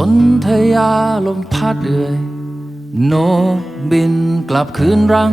สนธยาลมพัดเอื่อยโนบินกลับคืนรัง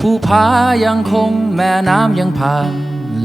ผู้พายังคงแม่น้ำยังผ่าน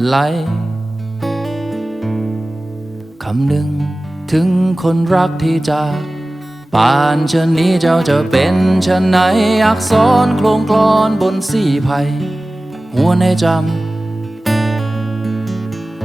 ไหลคำหนึ่งถึงคนรักที่จากป่านเชนนี้เจ้าจะเป็นชนไหนอักษรโครงกลอนบนสีไผ่หัวในจ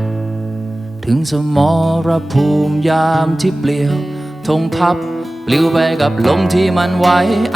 ำ ถึงสมรภูมิยามที่เปลี่ยว ธงทัพปลิวไปกับลมที่มันไหว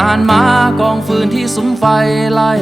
อ่านมากองฟืนที่สุมไฟไล่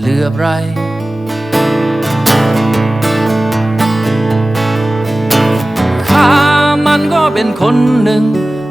เลือบไรข้ามันก็เป็นคนหนึ่ง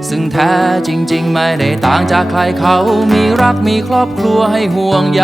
ซึ่งแท้จริง ๆ ไม่ได้ต่างจากใครเขา มีรักมีครอบครัวให้ห่วงใย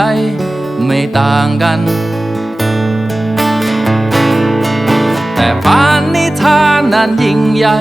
ไม่ต่างกัน แต่ปานนิทานนั้นยิ่งใหญ่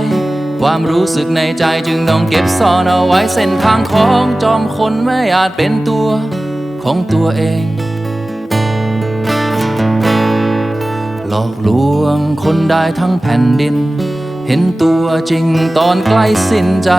ความรู้สึกในใจจึงต้องเก็บซ่อนเอาไว้เส้นทางของจอมคนไม่อาจเป็นตัวของตัวเอง หลอกลวงคนได้ทั้งแผ่นดิน เห็นตัวจริงตอนใกล้สิ้นใจ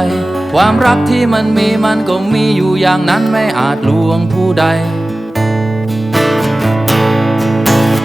ความรักที่มันมีมันก็มีอยู่อย่างนั้นไม่อาจลวงผู้ใด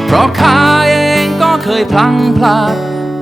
เพราะข้าเองก็เคยพลังพลาด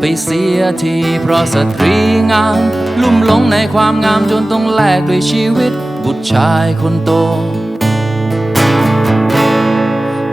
ไปเสียทีเพราะสตรีงาม ลุ่มหลงในความงามจนต้องแลกด้วยชีวิต บุตรชายคนโต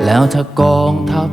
แล้วถ้ากองทัพ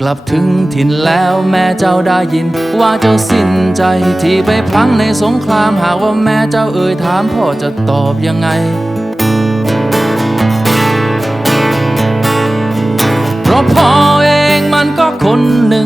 กลับถึงถิ่นแล้วแม่เจ้าได้ยิน ว่าเจ้าสิ้นใจที่ไปพลังในสงครามหากว่าแม่เจ้าเอ่ยถามพ่อจะตอบยังไงเพราะพ่อเองมันก็คนหนึ่ง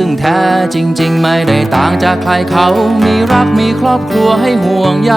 ซึ่งแท้จริง ๆ ไม่ได้ต่างจากใครเขา มีรักมีครอบครัวให้ห่วงใย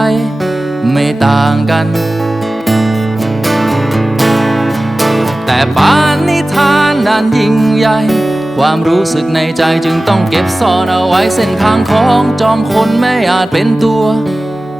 ไม่ต่างกัน แต่ปานนิทานนั้นยิ่งใหญ่ ความรู้สึกในใจจึงต้องเก็บซ่อนเอาไว้เส้นทางของจอมคนไม่อาจเป็นตัว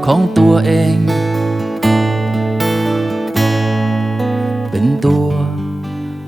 ของตัวเอง เป็นตัว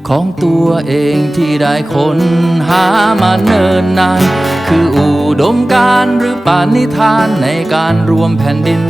ของตัวเองที่ได้คนหามาเนิ่นนาน คืออุดมการหรือปานนิทานในการรวมแผ่นดิน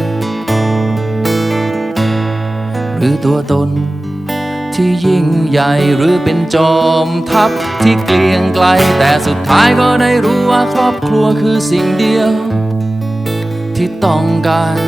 หรือตัวตนที่ยิ่งใหญ่หรือเป็นจอมทัพที่เกลียงไกล แต่สุดท้ายก็ได้รู้ว่าครอบครัวคือสิ่งเดียว ที่ต้องการ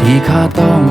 ที่ข้าต้อง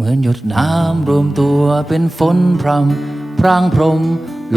เหมือนหยดน้ำรวมตัวเป็นฝนพรำพรางพรม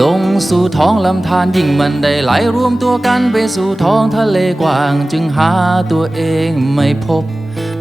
ลงสู่ท้องลำธารยิ่งมันได้ไหลรวมตัวกันไปสู่ท้องทะเลกว้าง จึงหาตัวเองไม่พบ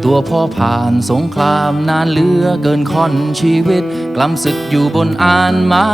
ตัวพ่อผ่านสงครามนานเหลือเกินค่อนชีวิต กลำศึกอยู่บนอานมา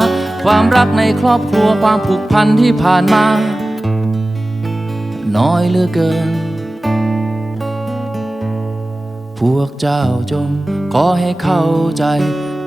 ความรักในครอบครัวความผูกพันที่ผ่านมา น้อยเหลือเกิน พวกเจ้าจงขอให้เข้าใจ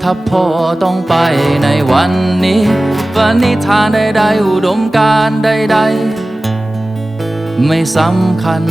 ถ้าพ่อต้องไปในวันนี้วันนิทานใดๆอุดมการใดๆ ไม่สำคัญ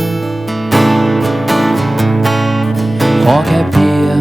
ขอแค่เพียง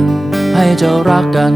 ให้เจ้ารักกัน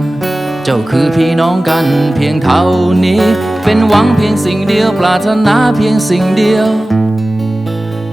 เจ้าคือพี่น้องกันเพียงเท่านี้ เป็นหวังเพียงสิ่งเดียวปรารถนาเพียงสิ่งเดียว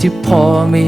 ที่พ่อมี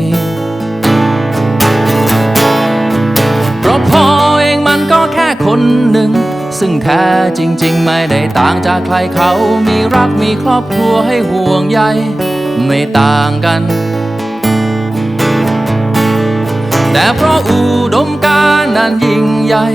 เพราะพ่อเองมันก็แค่คนหนึ่ง ซึ่งแท้จริง ๆ ไม่ได้ต่างจากใครเขา มีรักมีครอบครัวให้ห่วงใย ไม่ต่างกัน แต่เพราะอุดมการนั้นยิ่งใหญ่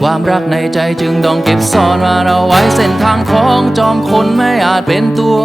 ความรักในใจจึงต้องเก็บซ่อนมาเอาไว้เส้นทางของจอมคนไม่อาจเป็นตัว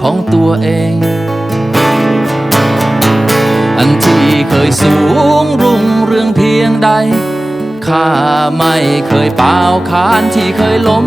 ของตัวเอง นที่เคยสูงรุ่งเรืองเพียงใด ข้าไม่เคยเปล่าขานที่เคยล้ม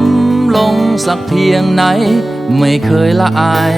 ลงสักเพียงไหน ไม่เคยละอาย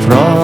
เพราะ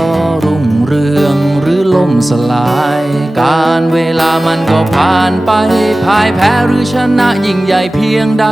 รุ่งเรืองหรือล้ล่มสลาย การเวลามันก็ผ่านไปพ่ายแพ้หรือชนะยิ่งใหญ่เพียงใด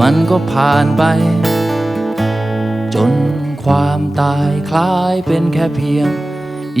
มันก็ผ่านไป จน ความตายคล้ายเป็นแค่เพียง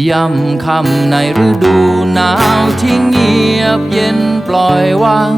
ย่ำคำในฤดูหนาวที่เงียบเย็นปล่อยวาง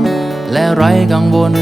และไร้กังวล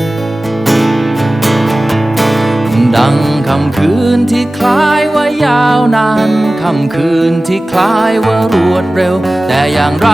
ดังคำคืนที่คล้ายว่ายาวนานคำคืนที่คล้ายว่ารวดเร็ว แต่อย่างไร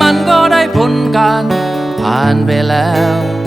มันก็ได้ผลการผ่านไปแล้ว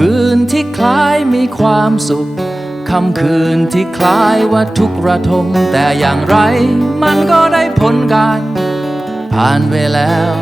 คืนที่คล้ายมีความสุขคำคืนที่คล้ายว่าทุกระทมแต่อย่างไรมันก็ได้ผลการผ่านไปแล้ว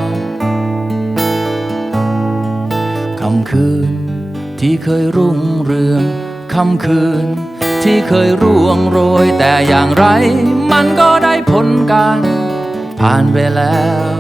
คำคืนที่เคยรุ่งเรืองคำคืนที่เคยร่วงโรยแต่อย่างไรมันก็ได้ผลการผ่านไปแล้ว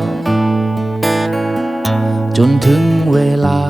จนถึงเวลา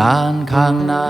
การข้างหน้า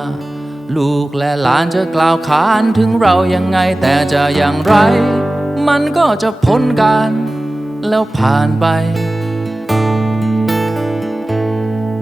ลูกและหลานจะกล่าวขานถึงเรายังไงแต่จะอย่างไร มันก็จะพ้นการ แล้วผ่านไป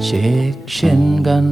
เช็คเช่นกัน